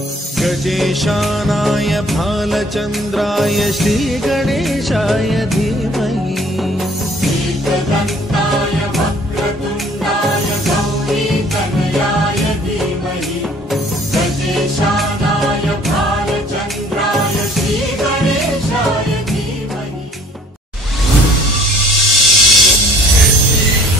गजेशानाय भालचन्द्राय श्रीगणेशाय धीमहि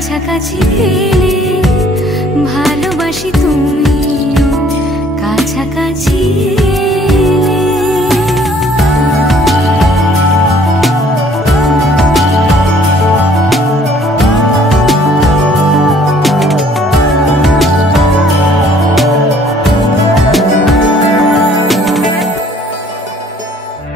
কাছাকাছি এলে ভালোবাসি তুমি। কাছাকাছি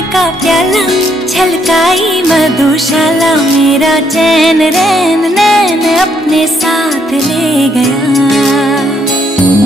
प्याला, छलकाई मधुशाला। मेरा चैन, रैन, नैन अपने साथ ले गया।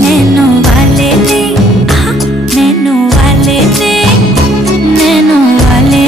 नैनो वाले नैनो वाले नैनो वाले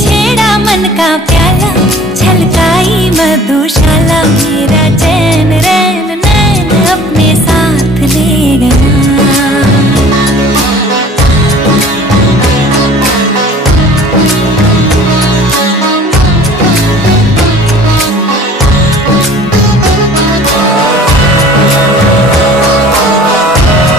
छेड़ा मन का प्याला, छलकाई मधुशाला। मेरा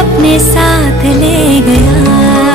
अपने साथ ले गया।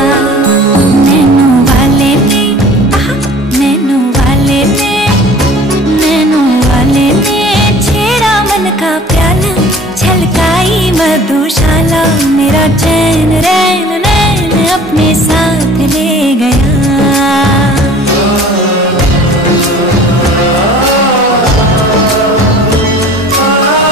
मेरा चैन रैन नैन अपने साथ।